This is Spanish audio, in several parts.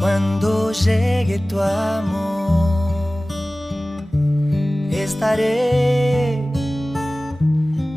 Cuando llegue tu amor, estaré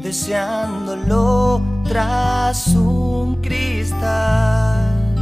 deseándolo tras un cristal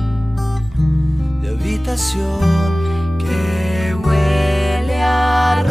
de habitación que huele a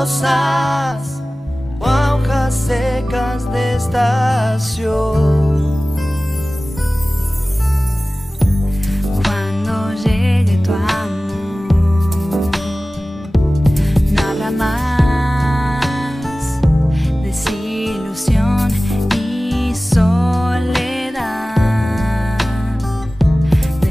rosas.